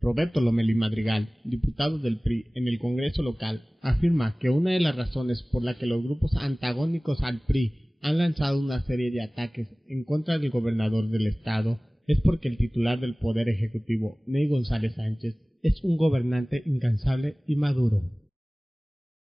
Roberto Lomelí Madrigal, diputado del PRI en el Congreso local, afirma que una de las razones por la que los grupos antagónicos al PRI han lanzado una serie de ataques en contra del gobernador del estado es porque el titular del Poder Ejecutivo, Ney González Sánchez, es un gobernante incansable y maduro.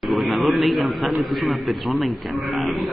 El gobernador Ney González es una persona incansable,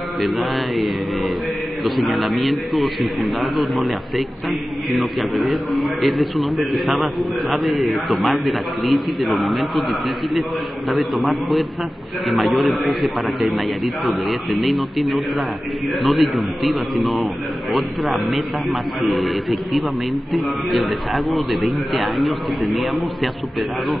¿verdad? Eh, los señalamientos infundados no le afectan, sino que al revés, él es un hombre que sabe, sabe tomar de la crisis, de los momentos difíciles, sabe tomar fuerza y mayor empuje para que Nayarit progrese. Ney no tiene otra, no disyuntiva, sino otra meta más que efectivamente el rezago de 20 años que teníamos se ha superado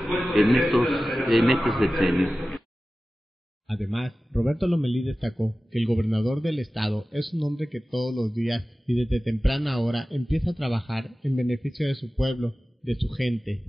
en estos, en estos decenios. Además, Roberto Lomelí destacó que el gobernador del estado es un hombre que todos los días y desde temprana hora empieza a trabajar en beneficio de su pueblo, de su gente.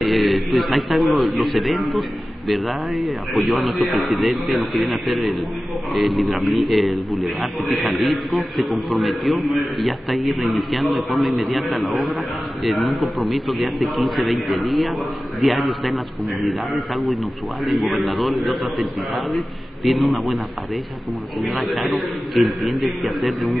Eh, pues ahí están los, eventos, ¿verdad? Eh, apoyó a nuestro presidente en lo que viene a ser el, el, el Boulevard Jalisco, se comprometió y ya está ahí reiniciando de forma inmediata la obra en un compromiso de hace 15, 20 días, diario está en las comunidades, algo inusual en gobernadores de otras entidades, tiene una buena pareja como la señora Charo que entiende el quehacer de un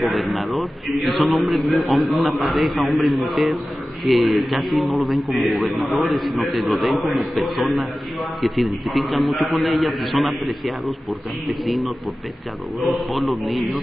gobernador y son hombres, una pareja, hombre y mujer que casi no lo ven como gobernadores, sino que lo ven como personas que se identifican mucho con ellas y son apreciados por campesinos, por pescadores, por los niños.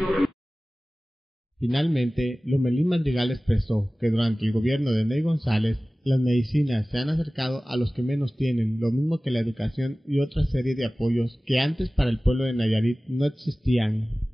Finalmente, Lomelín Madrigal expresó que durante el gobierno de Ney González, las medicinas se han acercado a los que menos tienen, lo mismo que la educación y otra serie de apoyos que antes para el pueblo de Nayarit no existían.